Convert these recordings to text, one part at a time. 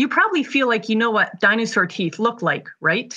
You probably feel like you know what dinosaur teeth look like, right?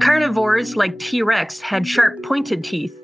Carnivores like T Rex had sharp pointed teeth,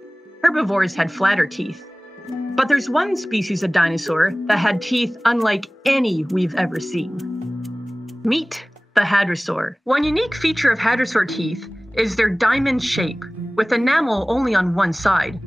herbivores had flatter teeth. But there's one species of dinosaur that had teeth unlike any we've ever seen. Meet the hadrosaur. One unique feature of hadrosaur teeth is their diamond shape, with enamel only on one side.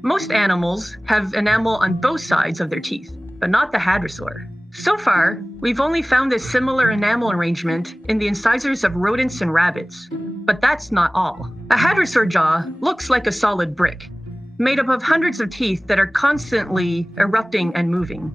Most animals have enamel on both sides of their teeth, but not the hadrosaur. So far, we've only found this similar enamel arrangement in the incisors of rodents and rabbits. But that's not all. A hadrosaur jaw looks like a solid brick, made up of hundreds of teeth that are constantly erupting and moving.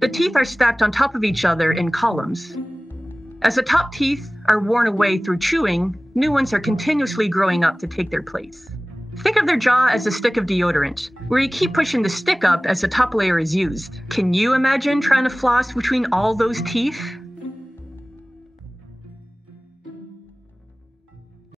The teeth are stacked on top of each other in columns. As the top teeth are worn away through chewing, new ones are continuously growing up to take their place. Think of their jaw as a stick of deodorant, where you keep pushing the stick up as the top layer is used. Can you imagine trying to floss between all those teeth?